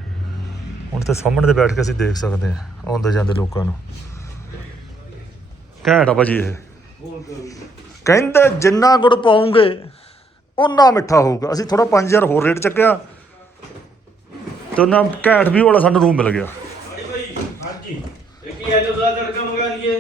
ਹੁਣ ਤੇ ਸਾਹਮਣੇ ਤੇ ਬੈਠ ਕੇ ਅਸੀਂ ਦੇਖ ਸਕਦੇ ਆ, ਆਉਂਦੇ ਜਾਂਦੇ ਲੋਕਾਂ ਨੂੰ। ਘੈਂਟ ਆ ਭਾਜੀ ਇਹ। ਕਹਿੰਦੇ ਜਿੰਨਾ ਗੁੜ ਪਾਉਂਗੇ ਉਨਾ ਮਿੱਠਾ ਹੋਊਗਾ। ਅਸੀਂ ਥੋੜਾ 5000 ਹੋਰ ਰੇਟ ਚੱਕਿਆ। ਤੇ ਉਹਨਾਂ ਘੈਂਟ ਵੀ ਵਾਲਾ ਸਾਨੂੰ ਰੂਮ ਮਿਲ ਗਿਆ। ਹਾਂਜੀ ਇੱਕ ਹੀ ਐਲੋ ਦਾ ਤੜਕਾ ਮੰਗਾ ਲਈਏ।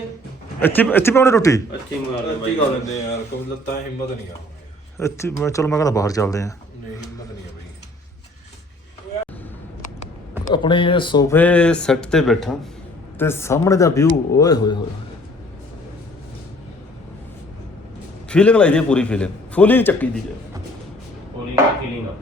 ਇੱਥੇ ਇੱਥੇ ਪਾਉਣੀ ਰੋਟੀ? ਅੱਛੀ ਮਾਰ ਦੇ ਬਾਈ ਲੈਂਦੇ ਯਾਰ ਕੋਈ ਲੱਤਾਂ ਹਿੰਮਤ ਨਹੀਂ ਆ। ਇੱਥੇ ਮੈਂ ਚਲੋ ਮੈਂ ਕਹਿੰਦਾ ਬਾਹਰ ਚੱਲਦੇ ਆ ਨਹੀਂ ਹਿੰਮਤ ਨਹੀਂ ਆ ਬਈ। ਆਪਣੇ ਇਹ ਸੋਫੇ ਸੈੱਟ ਤੇ ਬੈਠਾ ਤੇ ਸਾਹਮਣੇ ਦਾ ਵਿਊ ਓਏ ਹੋਏ ਹੋਏ ਫੀਲਿੰਗ ਲਾਈ ਦੀ ਪੂਰੀ ਫੀਲਿੰਗ ਫੁੱਲੀ ਚੱਕੀ ਦੀ ਹੈ ਹੋਲੀ ਦਾ ਫੀਲਿੰਗ ਆ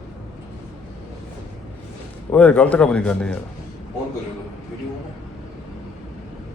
ਓਏ ਗਲਤ ਕੰਮ ਨਹੀਂ ਕਰਨੇ ਯਾਰ। ਫੋਨ ਕਰਿਓ ਵੀਡੀਓ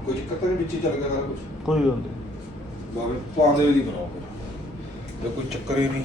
ਕੋਈ ਤਾਂ ਨਹੀਂ ਵਿੱਚ ਹੀ ਚੱਲ ਗਿਆ ਸਾਰਾ ਕੁਝ ਕੋਈ ਗੱਲ ਨਹੀਂ। ਬਾਬੇ ਪਾਉਂਦੇ ਵੀ ਨਹੀਂ ਬਣਾਓ ਜੇ ਕੋਈ ਚੱਕਰ ਹੀ ਨਹੀਂ।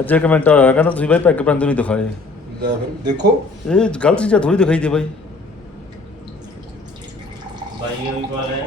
ਅੱਜ ਇੱਕ ਕਮੈਂਟ ਆਇਆ ਕਹਿੰਦਾ ਤੁਸੀਂ ਬਾਈ ਪੈਗ ਪੈਂਦੇ ਨਹੀਂ ਦਿਖਾਏ। ਲੈ ਫਿਰ ਦੇਖੋ। ਇਹ ਗਲਤ ਚੀਜ਼ਾਂ ਥੋੜੀ ਦਿਖਾਈ ਦੀ ਬਾਈ। ਬਾਈ ਵੀ ਪਾ ਰਿਹਾ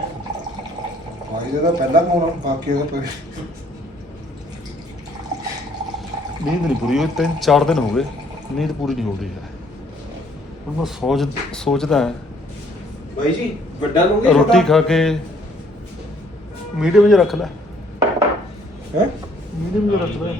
ਭਾਈ ਦਾ ਪਹਿਲਾ ਪਾਉਣਾ ਬਾਕੀ ਦਾ ਨੀਂਦ ਨਹੀਂ ਪੂਰੀ ਹੋਈ ਤਿੰਨ ਚਾਰ ਦਿਨ ਹੋ ਗਏ। ਨੀਂਦ ਪੂਰੀ ਨਹੀਂ ਹੋ ਰਹੀ ਹੈ। ਹੁਣ ਮੈਂ ਸੋਚ ਸੋਚਦਾ ਹਾਂ। ਭਾਈ ਜੀ ਵੱਡਾ ਲਓਗੇ ਰੋਟੀ ਖਾ ਕੇ ਮੀਡੀਅਮ ਜਿਹਾ ਰੱਖ ਲੈ। ਹੈ? ਮੀਡੀਅਮ ਜਿਹਾ ਰੱਖ ਲੈ।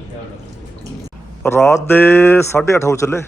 ਰਾਤ ਦੇ 8:30 ਹੋ ਚੱਲੇ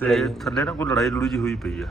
ਤੇ ਥੱਲੇ ਨਾ ਕੋਈ ਲੜਾਈ ਲੜੀ ਜੀ ਹੋਈ ਪਈ ਆ।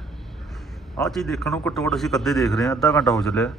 ਆਹ ਚੀਜ਼ ਦੇਖਣ ਨੂੰ ਘੱਟੋ ਘੱਟ ਅਸੀਂ ਕੱਦੇ ਦੇਖ ਰਹੇ ਆ ਅੱਧਾ ਘੰਟਾ ਹੋ ਚੱਲਿਆ।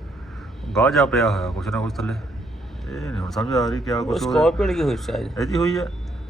ਗਾਹ ਜਾ ਪਿਆ ਹੋਇਆ ਕੁਛ ਨਾ ਕੁਛ ਥੱਲੇ। ਇਹ ਨਹੀਂ ਹੁਣ ਸਮਝ ਆ ਰਹੀ ਕਿਆ ਕੁਛ ਹੋ ਰਿਹਾ ਸਕਾਰਪੀਓ ਕੀ ਹੋਈ ਸ਼ਾਇਦ। ਇਹਦੀ ਹੋਈ ਆ।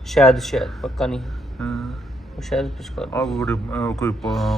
ਸ਼ਾਇਦ ਸ਼ਾਇਦ ਪੱਕਾ ਨਹੀਂ। ਹਾਂ। ਉਹ ਸ਼ਾਇਦ ਸਕਾਰਪੀਓ ਆਹ ਕੋਈ ਅਹ ਕੋਈ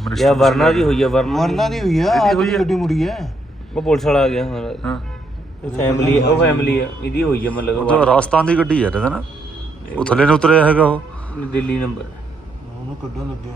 ਮਿਨਿਸਟਰ ਯਾ ਵਰਨਾ ਦੀ ਹੋਈ ਹੈ ਵਰਨਾ ਵਰਨਾ ਦੀ ਹੋਈ ਆ ਅੱਜ ਹੋਈ ਆ। ਗੱਡੀ ਮੁੜੀ ਹੈ ਉਹ ਪੁਲਿਸ ਵਾਲਾ ਆ ਗਿਆ ਹਾਂ। ਹਾਂ ਫੈਮਿਲੀ ਉਹ ਫੈਮਿਲੀ ਹੈ ਇਹਦੀ ਹੋਈ ਹੈ ਮਤਲਬ ਉਹ ਤਾਂ ਰਾਜਸਥਾਨ ਦੀ ਗੱਡੀ ਹੈ ਇਹਦਾ ਨਾ। ਉਹ ਥੱਲੇ ਨੂੰ ਉਤਰਿਆ ਹੈਗਾ ਉਹ। ਦਿੱਲੀ ਨੰਬਰ। ਉਹਨੂੰ ਕੱਢਣ ਲੱਗਿਆ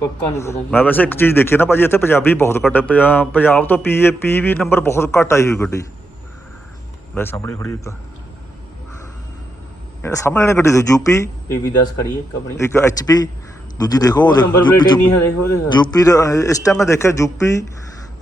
ਪੱਕਾ ਨਹੀਂ ਪਤਾ ਮੈਂ ਵੈਸੇ ਇੱਕ ਚੀਜ਼ ਦੇਖੀ ਨਾ ਭਾਜੀ ਇੱਥੇ ਪੰਜਾਬੀ ਬਹੁਤ ਘੱਟ ਹੈ। ਪੰਜਾ- ਪੰਜਾਬ ਤੋਂ ਪੀ ਪੀ ਵੀ ਨੰਬਰ ਬਹੁਤ ਘੱਟ ਆਈ ਹੋਈ ਗੱਡੀ। ਵੈਸੇ ਸਾਹਮਣੇ ਖੜੀ ਇੱਕ। ਇਹ ਸਾਹਮਣੇ ਗੱਡੀ ਸੀ ਯੂਪੀ। ਪੀਵੀ 10 ਖੜੀ ਹੈ ਇੱਕ ਆਪਣੀ। ਇੱਕ ਐਚਪੀ ਦੂਜੀ ਦੇਖੋ ਉਹ ਨੰਬਰ ਪਲੇਟ ਨਹੀਂ ਹੈ ਦੇਖੋ ਉਹਦੇ ਸਰ। ਦਾ ਇਸ ਟਾਈਮ ਮੈਂ ਦੇਖਿਆ ਯੂਪੀ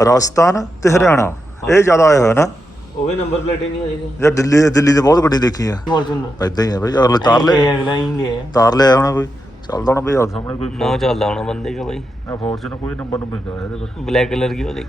ਰਾਜਸਥਾਨ ਤੇ ਹਰਿਆਣਾ। ਇਹ ਜ਼ਿਆਦਾ ਆਇਆ ਹੋਇਆ ਨਾ। ਉਹ ਨੰਬਰ ਪਲੇਟ ਹੀ ਨਹੀਂ ਹੈ ਦੇਖੋ ਯਾਰ ਦਿੱਲੀ ਦਿੱਲੀ ਦੇ ਬਹੁਤ ਗੱਡੀ ਦੇਖੀ ਆ। ਫੋਰਚੂਨਰ ਇਦਾਂ ਹੀ ਆ ਬਈ ਅਗਲੇ ਤਾਰ ਲੈ ਅਗਲਾ ਹੀ ਲਿਆ। ਤਾਰ ਲੈ ਆਉਣਾ ਕੋਈ। ਚੱਲਦਾ ਹੋਣਾ ਬਈ ਆ ਸਾਹਮਣੇ ਕੋਈ ਨਾ ਚੱਲਦਾ ਹੁਣ ਬੰਦੇ ਕਾ ਭਾਈ ਨਾ ਫੋਰਚੂਨ ਕੋਈ ਨੰਬਰ ਨੂੰ ਪੈਂਦਾ ਇਹਦੇ ਪਰ ਬਲੈਕ ਕਲਰ ਕੀ ਉਹ ਦੇਖ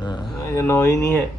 ਹਾਂ। ਇਹ ਨੋ ਹੀ ਨਹੀਂ ਹੈ।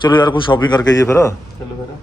ਚਲੋ ਯਾਰ ਕੋਈ ਸ਼ਾਪਿੰਗ ਕਰਕੇ ਜੀ ਫਿਰ। ਚਲੋ ਫਿਰ।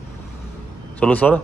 ਚਲੋ ਸਰ।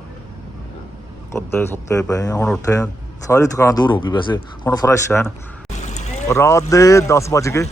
ਕੁੱਦੇ ਸੁੱਤੇ ਪਏ ਆ, ਹੁਣ ਉੱਠੇ ਆ। ਸਾਰੀ ਦੁਕਾਨ ਦੂਰ ਹੋ ਗਈ ਵੈਸੇ, ਹੁਣ ਫਰੈਸ਼ ਐਨ ਰਾਤ ਦੇ 10 ਵੱਜ ਗਏ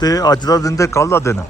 ਤੇ ਅੱਜ ਦਾ ਦਿਨ ਤੇ ਕੱਲ ਦਾ ਦਿਨ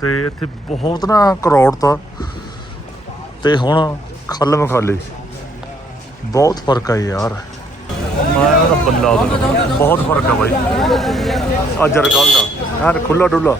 ਤੇ ਇੱਥੇ ਬਹੁਤ ਨਾ ਕਰੌੜ ਤਾ ਤੇ ਹੁਣ ਖੱਲਮ ਖਾਲੀ ਬਹੁਤ ਫ਼ਰਕ ਆ ਯਾਰ। ਮੈਂ ਉਹਦਾ ਬੱਲਾ ਬਹੁਤ ਫ਼ਰਕ ਆ ਬਾਈ। ਅੱਜ ਔਰ ਕੱਲ ਦਾ ਐਨ ਖੁੱਲਾ ਡੁੱਲਾ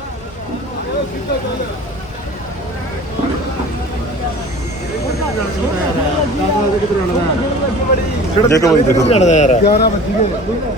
ਦੇਖੋ ਬਾਈ ਦੇਖੋ 11 ਵਜੇ ਗਏ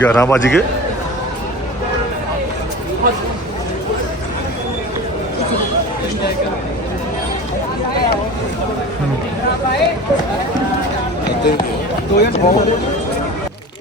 11 ਵੱਜ ਗਏ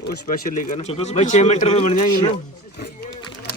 वो स्पेशल लेकर ना भाई छह मीटर में बन जाएंगे ना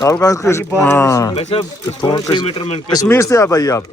आपका किस हाँ भाई साहब कौन छह मीटर में कश्मीर से आ भाई आप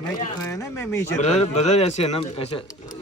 ब्रदर ब्रदर ऐसे है ना ऐसे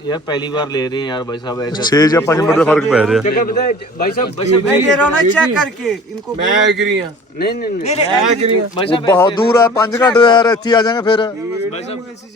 यार पहली बार ले रहे हैं यार भाई साहब ऐसे 6 ਜਾਂ 5 ਮਿੰਟ ਦਾ ਫਰਕ ਪੈ ਰਿਹਾ जगह पता है भाई साहब भाई साहब मैं कह रहा हूँ ना चेक करके इनको ਮੈਂ ਐਗਰੀ ਆ नहीं नहीं नहीं भाई ਉਹ साहब ਬਹੁਤ ਦੂਰ ਆ 5 ਘੰਟੇ ਦਾ ਯਾਰ ਇੱਥੇ ਆ ਜਾਾਂਗੇ ਫਿਰ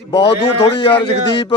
ਬਹੁਤ ਦੂਰ ਥੋੜੀ ਯਾਰ ਜਗਦੀਪ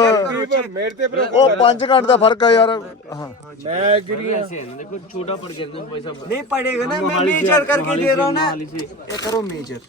ਮੇਰੇ ਤੇ ਫਿਰ ਉਹ 5 ਘੰਟੇ ਦਾ ਫਰਕ ਆ ਯਾਰ ਹਾਂ ਮੈਂ ਐਗਰੀ ਆ ऐसे है ना देखो छोटा पड़ गया था भाई साहब नहीं पड़ेगा ना मैं मेजर करके दे रहा हूँ ना ये करो मेजर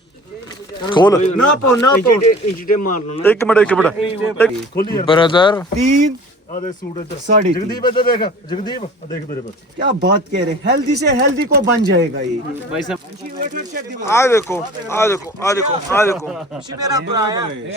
ਖੋਲ ना पो ना पो इंचटे मार लो ना ਇੱਕ ਮਿੰਟ ਇੱਕ ਮਿੰਟ ਖੋਲੀ ਯਾਰ ਬ੍ਰਦਰ तीन ਆ ਦੇ ਸੂਟ ਇੱਧਰ साढ़े तीन ਜਗਦੀਪ ਇੱਧਰ ਦੇਖ ਜਗਦੀਪ ਆ ਦੇਖ ਮੇਰੇ ਪਾਸ क्या बात कह रहे हेल्दी से हेल्दी को बन जाएगा ये भाई साहब ਆ ਦੇਖੋ ਆ ਦੇਖੋ ਆ ਦੇਖੋ ਆ ਦੇਖੋ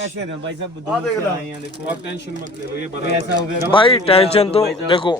ऐसे ना भाई साहब ਆ ਦੇਖ ਲੈ ऐसा हो गया भाई टेंशन तो देखो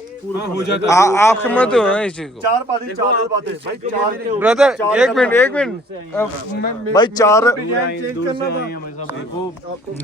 आ, आपके मत हो ना इस चीज को ਚਾਰ ਪਾਦੀ ਚਾਰ ਦੇ ਬਾਤੇ ਭਾਈ ਚਾਰ ब्रदर एक मिनट एक मिनट अब मैं ਭਾਈ ਚਾਰ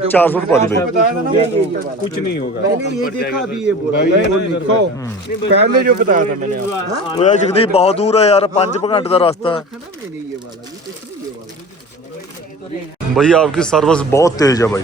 ਚਾਰ ਸੂਟ ਪਾ ਦੇ ਭਾਈ कुछ नहीं होगा मैंने ये देखा अभी ये बोला देखो पहले जो बताया था मैंने ਓਏ ਜਗਦੀਪ ਬਹੁਤ ਦੂਰ ਆ ਯਾਰ 5 ਘੰਟੇ ਦਾ ਰਸਤਾ ਹੈ मैंने ये वाला ये देखो ये वाला भाई आपकी सर्विस बहुत तेज है भाई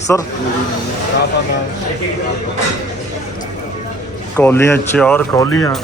सर कौलियाँ चार कौलियाँ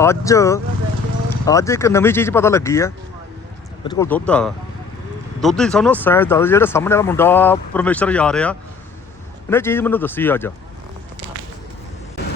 ਅੱਜ ਅੱਜ ਇੱਕ ਨਵੀਂ ਚੀਜ਼ ਪਤਾ ਲੱਗੀ ਆ ਮੇਰੇ ਕੋਲ ਦੁੱਧ ਆ ਦੁੱਧ ਦੀ ਸਾਨੂੰ ਸਾਇੰਸ ਦੱਸ ਜਿਹੜਾ ਸਾਹਮਣੇ ਵਾਲਾ ਮੁੰਡਾ ਪਰਮੇਸ਼ਰ ਜਾ ਰਿਹਾ ਇਹਨੇ ਚੀਜ਼ ਮੈਨੂੰ ਦੱਸੀ ਅੱਜ।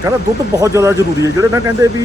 ਕਹਿੰਦਾ ਦੁੱਧ ਬਹੁਤ ਜ਼ਿਆਦਾ ਜ਼ਰੂਰੀ ਹੈ। ਜਿਹੜੇ ਨਾ ਕਹਿੰਦੇ ਵੀ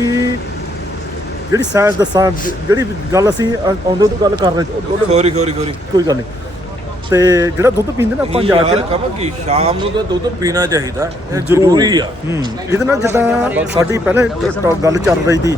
ਜਿਹੜੀ ਸਾਇੰਸ ਦੱਸਾਂ ਜਿਹੜੀ ਗੱਲ ਅਸੀਂ ਆਉਂਦੇ ਤੋਂ ਗੱਲ ਕਰ ਰਹੇ ਦੁੱਧ ਖੋਰੀ ਖੋਰੀ ਖੋਰੀ ਕੋਈ ਗੱਲ ਨਹੀਂ। ਤੇ ਜਿਹੜਾ ਦੁੱਧ ਪੀਂਦੇ ਨਾ ਆਪਾਂ ਜਾ ਕੇ ਕਹਾਂ ਕਿ? ਸ਼ਾਮ ਨੂੰ ਤਾਂ ਦੁੱਧ ਪੀਣਾ ਚਾਹੀਦਾ। ਇਹ ਜ਼ਰੂਰੀ। ਆ। ਹੂੰ। ਇਹਦੇ ਨਾਲ ਜਿੱਦਾਂ ਸਾਡੀ ਪਹਿਲੇ ਗੱਲ ਚੱਲ ਰਹੀ ਸੀ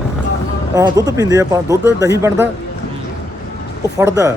ਦੁੱਧ ਪੀਂਦੇ ਆਪਾਂ ਦੁੱਧ ਦਹੀਂ ਬਣਦਾ ਉਹ ਫੜਦਾ।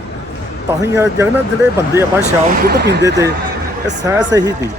ਤਾਂ ਹੀ ਅੱਜ ਨਾ ਜਿਹੜੇ ਬੰਦੇ ਆਪਾਂ ਸ਼ਾਮ ਨੂੰ ਦੁੱਧ ਪੀਂਦੇ ਤੇ ਇਹ ਸਾਇੰਸ ਇਹੀ ਦੀ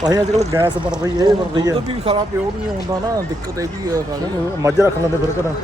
ਤਾਂ ਹੀ ਅੱਜ ਕੱਲ੍ਹ ਗੈਸ ਬਣ ਰਹੀ ਹੈ ਇਹ ਬਣ ਰਹੀ ਹੈ। ਦੁੱਧ ਵੀ ਖਰਾ ਪਿਓਰ ਨਹੀਂ ਆਉਂਦਾ ਨਾ ਦਿੱਕਤ ਇਹ ਵੀ ਸਾਰੀ। ਮੱਝ ਰੱਖ ਲੈਂਦੇ ਫਿਰ ਘਰਾਂ।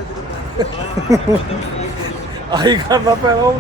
ਆਹੀ ਕਰਨਾ ਪੈਣਾ।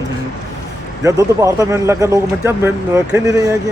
ਜਦ ਦੁੱਧ ਬਾਹਰ ਤਾਂ ਮੈਨੂੰ ਲੱਗਾ ਲੋਕ ਮੱਝਾਂ ਰੱਖੇ ਨਹੀਂ ਰਹੇ ਹੈਗੇ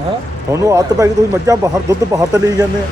ਹਾਂ? ਤੁਹਾਨੂੰ ਆਦਤ ਪੈ ਗਈ ਤੁਸੀਂ ਮੱਝਾਂ ਬਾਹਰ ਦੁੱਧ ਬਾਹਰ ਤੇ ਲਈ ਜਾਂਦੇ ਆ।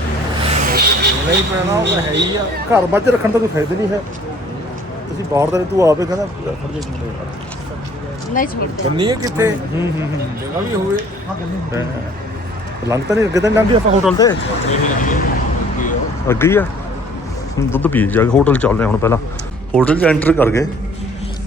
ਨਹੀਂ ਪੈਣਾ ਉਹ ਹੈ ਹੀ ਆ। ਘਰ ਮੱਝ ਰੱਖਣ ਦਾ ਕੋਈ ਫਾਇਦਾ ਨਹੀਂ ਹੈ। ਤੁਸੀਂ ਬਾਹਰ ਦਾ ਤੂੰ ਆਪੇ ਕਹਿੰਦਾ ਫੜ ਦੇ ਕਿੱਥੇ? ਹੂੰ ਹੂੰ ਹੂੰ ਵੀ ਹੋਵੇ। ਲੰਘ ਤਾਂ ਨਹੀਂ ਅੱਗੇ ਤਾਂ ਲੰਘੀ ਆਪਾਂ ਹੋਟਲ ਤੇ? ਅੱਗੇ ਆ। ਹੁਣ ਦੁੱਧ ਪੀ ਜਾ ਹੋਟਲ ਚੱਲਦੇ ਹੁਣ ਪਹਿਲਾਂ। ਹੋਟਲ 'ਚ ਐਂਟਰ ਕਰ ਗਏ।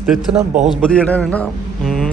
ਤੇ ਇੱਥੇ ਨਾ ਬਹੁਤ ਵਧੀਆ ਜਿਹੜਾ ਨਾ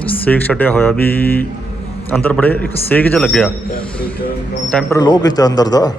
ਸੇਕ ਛੱਡਿਆ ਹੋਇਆ ਵੀ ਅੰਦਰ ਬੜੇ ਇੱਕ ਸੇਕ ਜਿਹਾ ਲੱਗਿਆ। ਟੈਂਪਰੇਚਰ ਲੋ ਕਿਤੇ ਅੰਦਰ ਦਾ।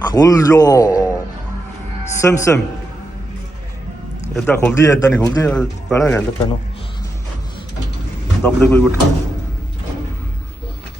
ਖੁੱਲ ਜੋ ਸਿਮ। ਇਦਾਂ ਖੁੱਲਦੀ ਐ ਇਦਾਂ ਨਹੀਂ ਖੁੱਲਦੀ ਪਹਿਲਾਂ ਕਹਿੰਦਾ ਤੈਨੂੰ। ਦਬਦੇ ਕੋਈ ਬੈਠਾ।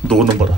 ਦੋ ਨੰਬਰ।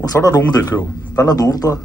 ਹੁਣ ਸਾਡਾ ਰੂਮ ਦੇਖਿਓ ਪਹਿਲਾਂ ਦੂਰ ਤਾਂ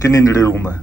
ਕਿੰਨੀ ਨੇੜੇ ਰੂਮ ਹੈ।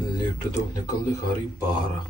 ਲਿਫਟ ਤੋਂ ਨਿਕਲਦੇ ਖਾਰੀ ਬਾਹਰ ਆ।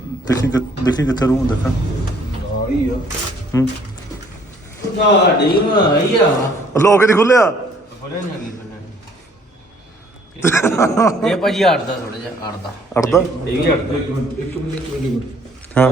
ਦੇਖੀ ਕਿ- ਦੇਖੀ ਕਿੱਥੇ ਰੂਮ ਦੇਖਾਂ। ਨਾਲ ਹੀ ਆ। ਹੂੰ। ਤੁਹਾਡੀ ਆਈ ਆ। ਲੋਕ ਨਹੀਂ ਖੁੱਲਿਆ। ਬੋਲੇ ਨਹੀਂ ਹੈਗੀ ਇਹ ਭਾਜੀ ਅੜਦਾ ਥੋੜਾ ਜਿਹਾ ਅੜਦਾ ਅੜਦਾ ਇਹ ਵੀ ਅੜਦਾ ਇੱਕ ਮਿੰਟ ਇੱਕ ਮਿੰਟ ਇੱਕ ਮਿੰਟ ਹਾਂ।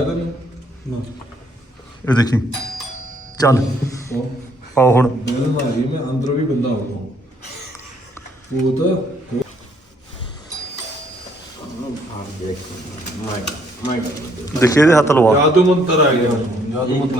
ਇਹ ਦੇਖੀ। ਚੱਲ। ਪਾਓ ਹੁਣ। ਮੈਂ ਮਾਰੀ ਮੈਂ ਅੰਦਰ ਵੀ ਬੰਦਾ ਆਉਂਦਾ ਉਹ ਤਾਂ ਦੇਖੀ ਇਹਦੇ ਹੱਥ ਲਵਾ। ਜਾਦੂ ਮੰਤਰ ਆ ਗਿਆ। ਜਾਦੂ ਮੰਤਰ।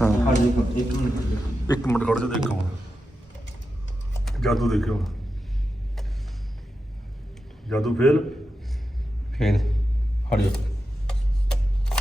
ਹਾਂ। ਇੱਕ ਮਿੰਟ। ਖੜ ਜਾ ਦੇਖੋ। ਹੁਣ ਜਾਦੂ ਦੇਖਿਓ। ਜਾਦੂ ਫੇਲ? ਫੇਰ ਹਟ ਜਾ।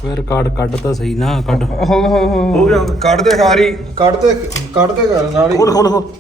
ਫਿਰ ਕਾਰਡ ਕੱਢ ਤਾਂ ਸਹੀ ਨਾ ਕੱਢ। ਹੋ ਗਿਆ। ਕੱਢ ਦੇ ਖਾਰੀ ਕੱਢ ਦੇ ਕੱਢ ਦੇ ਘਰ ਨਾਲ ਹੀ। ਖੋਲ ਖੋਲ ਖੋਲ।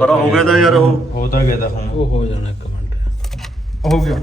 ਪਰ ਹੋ ਗਿਆ ਤਾਂ ਯਾਰ ਉਹ। ਹੋ ਤਾਂ ਗਿਆ ਤਾਂ ਹੁਣ। ਉਹ ਹੋ ਜਾਣਾ ਇੱਕ ਮਿੰਟ। ਹੋ ਗਿਆ।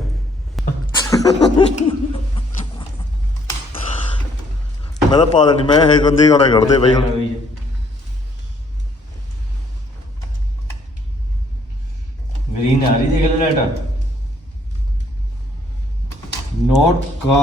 ਮੈਂ ਤਾਂ ਪਾ ਦੇਣੀ ਮੈਂ ਇਹ ਗੰਦੀ ਗਾਣਾ ਕੱਢਦੇ ਬਾਈ ਹੁਣ। ਮੇਰੀ ਨਾਰੀ ਦੇਖ ਲੈ ਲੈਟਾ ਨੋਟ ਕਾ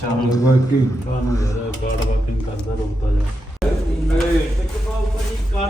ਚੱਲ ਵਰਕਿੰਗ ਕਾਹਨੂੰ ਯਾਰ ਕਾਰਡ ਵਾਕਿੰਗ ਕਰਦਾ ਰੁਕਦਾ ਜਾ।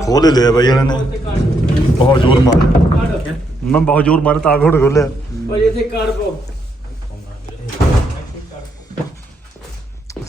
ਖੋਲ ਹੀ ਲਿਆ ਬਾਈ ਇਹਨਾਂ ਨੇ। ਬਹੁਤ ਜ਼ੋਰ ਮਾਰਿਆ। ਮੈਂ ਬਹੁਤ ਜ਼ੋਰ ਮਾਰਿਆ ਤਾਂ ਹੁਣ ਖੋਲਿਆ ਭਾਈ ਇੱਥੇ ਕਾਰਡ ਪਾਓ।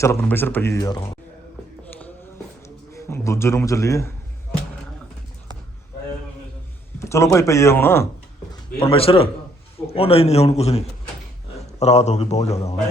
ਚਲ ਪਰਮੇਸ਼ਰ ਪਈ ਯਾਰ ਹੁਣ। ਦੂਜੇ ਰੂਮ ਚੱਲੀਏ। ਚਲੋ ਭਾਈ ਪਈਏ ਹੁਣ। ਪਰਮੇਸ਼ਰ ਉਹ ਨਹੀਂ ਨਹੀਂ ਹੁਣ ਕੁਝ ਨਹੀਂ। ਰਾਤ ਹੋ ਗਈ ਬਹੁਤ ਜ਼ਿਆਦਾ ਹੁਣ।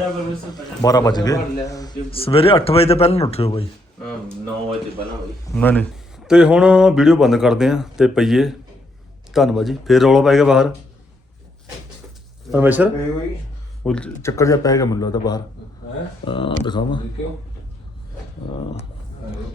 12 ਵਜ ਗਏ। ਸਵੇਰੇ 8 ਵਜੇ ਤੋਂ ਪਹਿਲਾਂ ਨਾ ਉੱਠਿਓ ਬਾਈ 9 ਵਜੇ ਪਹਿਲਾਂ ਹੋਈ। ਨਹੀਂ ਨਹੀਂ। ਤੇ ਹੁਣ ਵੀਡੀਓ ਬੰਦ ਕਰਦੇ ਆ ਤੇ ਪਈਏ। ਧੰਨਵਾਦ ਜੀ। ਫੇਰ ਰੌਲਾ ਪੈ ਗਿਆ ਬਾਹਰ। ਪਰਮੇਸ਼ਰ ਉਹ ਚੱਕਰ ਜਿਹਾ ਪੈ ਗਿਆ ਮੈਨੂੰ ਲੱਗਦਾ ਬਾਹਰ। ਹੈ? ਹਾਂ ਦਿਖਾਵਾਂ। ਕਿਉਂ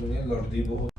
ਦੁਨੀਆ ਲੜਦੀ ਬਹੁਤ।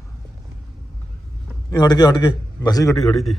ਇਹ ਹਟ ਗਏ ਹਟ ਗਏ। ਬਸ ਹੀ ਗੱਡੀ ਖੜੀ ਦੀ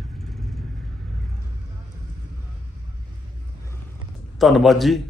ਧੰਨਵਾਦ ਜੀ।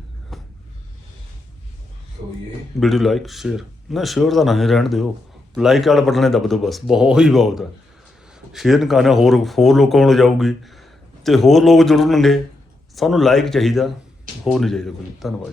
ਹੋਈਏ ਵੀਡੀਓ ਲਾਈਕ ਸ਼ੇਅਰ। ਨਾ ਸ਼ੇਅਰ ਦਾ ਨਹੀਂ ਰਹਿਣ ਦਿਓ। ਲਾਈਕ ਵਾਲਾ ਬਟਨ ਦਬ ਦਿਓ ਬਸ। ਬਹੁਤ ਹੀ ਬਹੁਤ ਹੈ ਸ਼ੇਅਰ ਕਰਨਾ ਹੋਰ ਹੋਰ ਲੋਕਾਂ ਨੂੰ ਜਾਊਗੀ। ਤੇ ਹੋਰ ਲੋਕ ਜੁੜਨਗੇ। ਸਾਨੂੰ ਲਾਈਕ ਚਾਹੀਦਾ। ਹੋਰ ਨਹੀਂ ਚਾਹੀਦਾ ਕੋਈ। ਧੰਨਵਾਦ।